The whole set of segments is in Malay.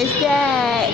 What is that?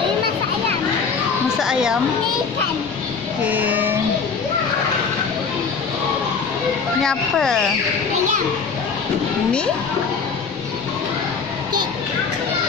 Ini masak ayam. Masak ayam. Ini ikan. Okay. Ni apa? Ayam. Ni Kek.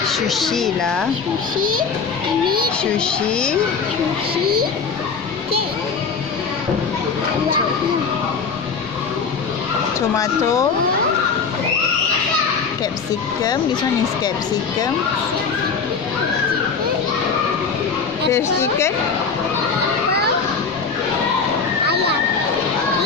sushi lah. Sushi. Ini Sushi. sushi. Kek. Tomato. Capsicum. This one is capsicum. There's chicken.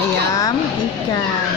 Ayam. Ikan.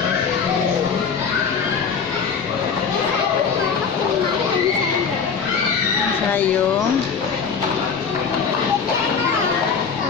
Sayur.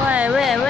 Where, where, where?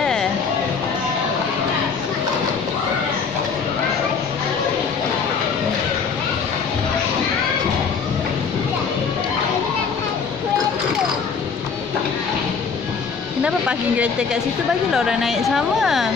Kenapa parking kereta kat situ? Bagilah orang naik sama.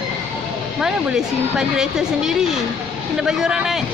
Mana boleh simpan kereta sendiri? Kena bagi orang naik.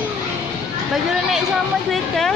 Bagi orang naik sama kereta.